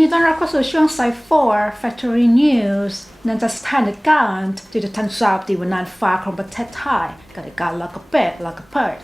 ดีต้อนรับเข้าสู่ช่วง Side 4 Factory News เนื่องจากสถานการณ์ที่ทุกท่านทราบดีว่านานฟ้าของประเทศไทยกิดการลักกระเป็ดลักกระเปิด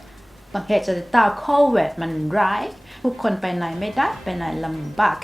บางเหตุจากตาโควิดมันร้ายผู้คนไปไหนไม่ได้ไปไหนลำบาก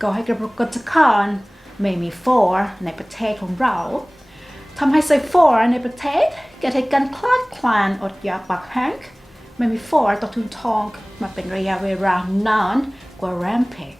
ก็ให้กระปรากฏการไม่มีฟอร์ในประเทศของเราทำให้ไซฟอร์ในประเทศเกิดเหตุการณ์คลาดคลานอดอยากปากแห้งไม่มีฟอร์ต่อทุนทองมาเป็นระยะเวลานานกว่าแรมเพก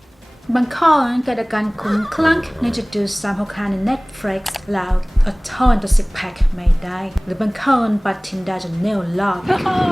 บางคนเกิดอาการคลุ้มคลั่งในจะดูสามหกห้าใน Netflix แล้วอดทนต่อสิบแพ็คไม่ได้ หรือบางคนปัดทินดาจนเนวล็อก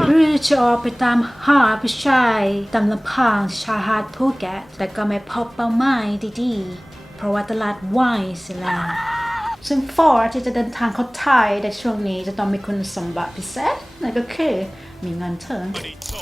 หรือจะออกไปตามหาผู้ชายตามลำพังชายหาดภูเก็ตแต่ก็ไม่พบเป้าหมายดีๆ เพราะว่าตลาดวายเสียแล้วซึ่งฟอร์ที่จะเดินทางเข้าไทยในช่วงนี้จะต้องมีคุณสมบัติพิเศษนั่นก็คือ มีเงินถึง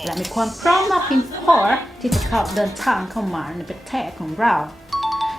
และมีความพร้อมมากเพียงพอที่จะเข้าเดินทางเข้ามาในประเทศของเรา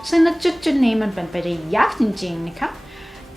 ซึ่งณจุดจุดนี้มันเป็นไปได้ยากจริงๆนะคะ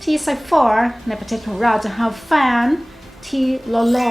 ที่ไซฟอร์ในประเทศของเราจะหาแฟนที่หล่อ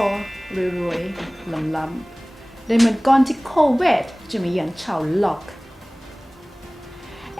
รวยๆล้ำๆได้เหมือนก่อนที่โควิดจะมาเยือนชาวล็อก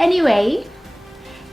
anyway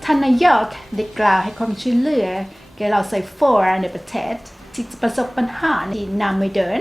ท่านนายกได้กล่าวให้ความช่วยเหลือแก่เราไซฟอร์ในประเทศ ที่จะประสบปัญหาที่นำไม่เดิน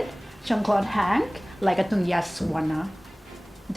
ช่องคลอดแห้งไหลกระตุงยาสวรรณ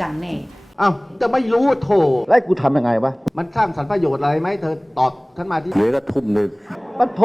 ดังนี้อ้าวจะไม่รู้โถแล้วให้กูทำยังไงวะ มันสร้างสรรค์ประโยชน์อะไรไหมเธอตอบท่านมาที่เหลือก็ทุ่มหนึ่งปัดโท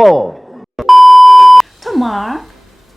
ทอมา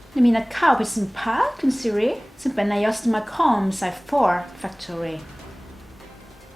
ได้มีนักข่าวไปสัมภาษณ์คุณซิริซึ่งเป็นนายกสมาคมไซฟอร์แฟคทอรี่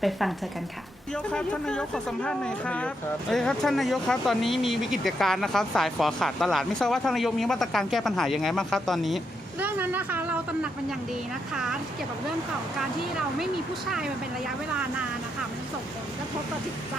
ไปฟังเธอกันค่ะ นายกครับท่านนายกขอสัมภาษณ์หน่อยครับเอ้ยครับท่านนายกครับตอนนี้มีวิกฤตการณ์นะครับ สายฝอขาดตลาด ไม่ทราบว่าท่านนายกมีมาตรการแก้ปัญหายังไงบ้างครับตอนนี้ เรื่องนั้นนะคะเราตระหนักเป็นอย่างดีนะคะ เกี่ยวกับเรื่องของการที่เราไม่มีผู้ชายมันเป็นระยะเวลานานนะคะ มันส่งผลกระทบต่อจิตใจ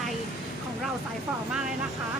ของเราสายฝ่อมากเลยนะคะ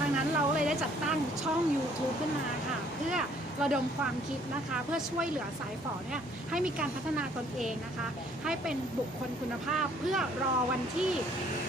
ดังนั้นเราเลยได้จัดตั้งช่อง YouTube ขึ้นมาค่ะ เพื่อ ระดมความคิดนะคะ เพื่อช่วยเหลือสายฝ่อเนี่ยให้มีการพัฒนาตนเองนะคะ ให้เป็นบุคคลคุณภาพเพื่อรอวันที่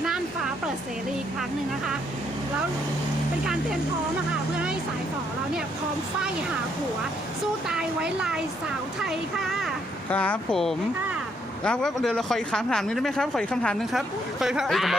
น่านฟ้าเปิดเสรีอีกครั้งหนึ่งนะคะ แล้วเป็นการเตรียมพร้อมอะค่ะเพื่อให้สายฝ่อเราเนี่ยพร้อมไฟหาผัว สู้ตายไว้ลายสาวไทยค่ะครับผมค่ะ ครับแล้วเดี๋ยวเราขออีกคำถามหนึงได้ไหมครับขออีกคำถามหนึงครับขออีกคำทำไม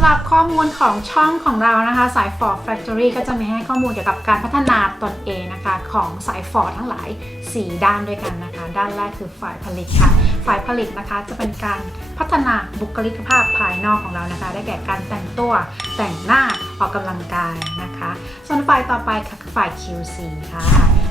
สำหรับข้ อมูลของช่องของเรานะคะ สายฟอร์ Factory ก็จะมีให้ข้อมูลเกี่ยวกับการพัฒนาตนเองนะคะ ของสายฟอร์ทั้งหลาย 4 ด้านด้วยกันนะคะ ด้านแรกคือฝ่ายผลิตค่ะ ฝ่ายผลิตนะคะจะเป็นการพัฒนาบุคลิกภาพภายนอกของเรานะคะ ได้แก่การแต่งตัวแต่งหน้าออกกำลังกายนะคะ ส่วนฝ่ายต่อไปค่ะคือฝ่าย QC ค่ะ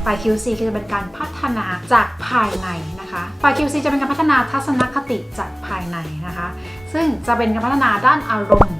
ฝ่าย QC คือจะเป็นการพัฒนาจากภายในนะคะฝ่าย QC จะเป็นการพัฒนาทัศนคติจากภายในนะคะ ซึ่งจะเป็นการพัฒนาด้านอารมณ์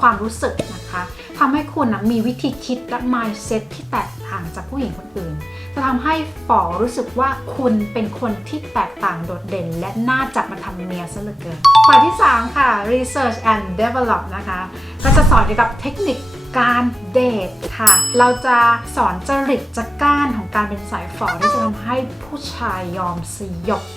ความรู้สึกนะคะทำให้คุณนะมีวิธีคิดและ mindset ที่แตกต่างจากผู้หญิงคนอื่น จะทำให้ฝ่อรู้สึกว่าคุณเป็นคนที่แตกต่างโดดเด่น และน่าจับมาทำเมียซะเหลือเกินฝ่ายที่ 3 ค่ะ research and develop นะคะ ก็จะสอนเกี่ยวกับเทคนิคการเดทค่ะ เราจะสอนจริตจักร้านของการเป็นสายฝ่อที่จะทำให้ผู้ชายยอมสยบ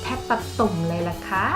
แทบตะตุ่มเลยล่ะค่ะ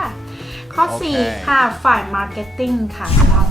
ข้อโอเค4ค่ะ ฝ่าย marketing ค่ะเรา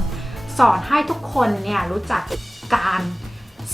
สอนให้ทุกคนเนี่ยรู้จักการ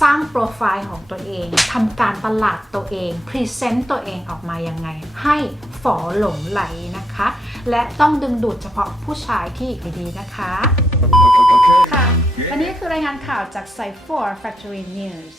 สร้างโปรไฟล์ของตัวเองทำการตลาดตัวเองพรีเซนต์ตัวเองออกมายังไง ให้ฝ่อหลงไหลนะคะ และต้องดึงดูดเฉพาะผู้ชายที่ดีๆนะคะค่ะวันนี้คือรายงานข่าวจาก c y 4 Factory News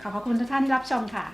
ขอบพระคุณทุกท่านที่รับชมค่ะ